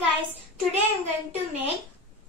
Guys, today I am going to make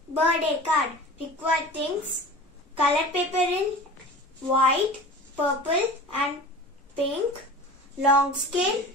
birthday card. Required things color paper in white, purple and pink, long scale,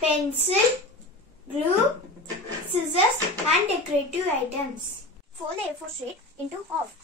pencil, glue, scissors and decorative items. Fold the A4 sheet into half.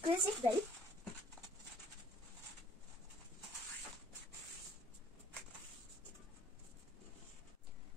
Squeeze it well.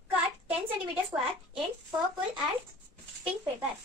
Cut 10 cm square in purple and pink paper.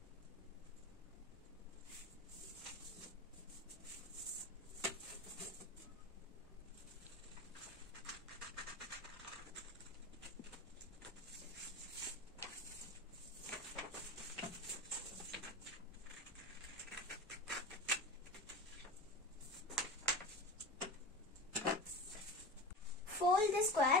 Fold the square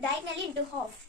diagonally into half.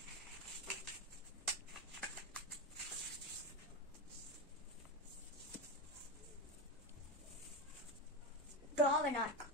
Draw an arc.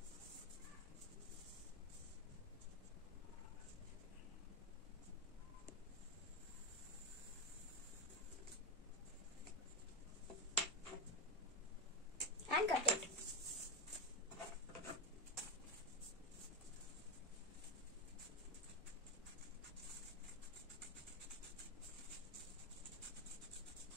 And cut it.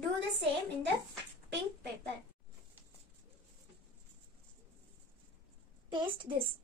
Do the same in the pink paper. This.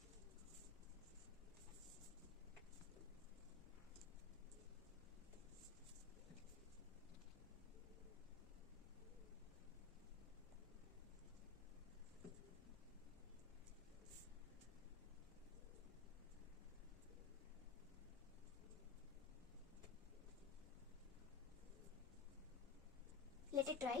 Let it dry.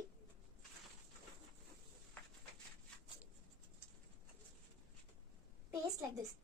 Paste like this.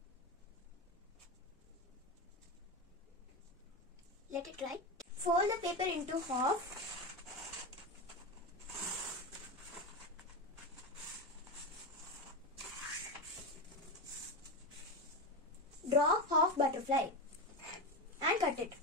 Let it dry. Fold the paper into half. Draw half butterfly and cut it.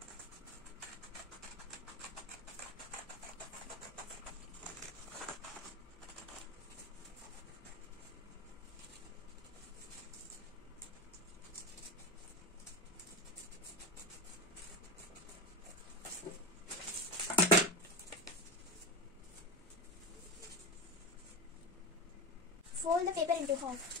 Fold the paper into half.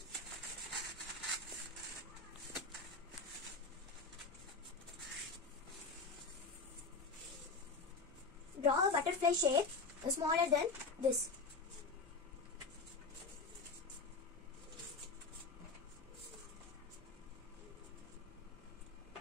Draw a butterfly shape smaller than this.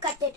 Cut it.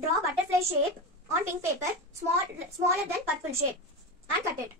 Draw butterfly shape on pink paper small, smaller than purple shape and cut it.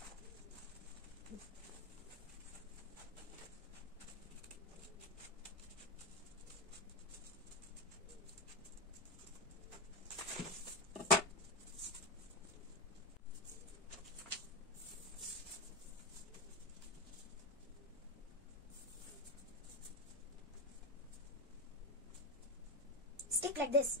Stick like this.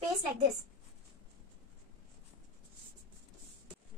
Paste like this.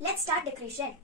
Let's start decoration.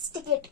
Stick it.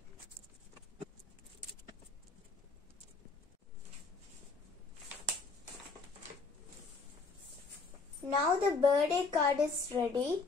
Now the birthday card is ready.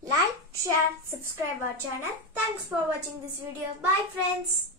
Like, share, subscribe our channel. Thanks for watching this video. Bye friends.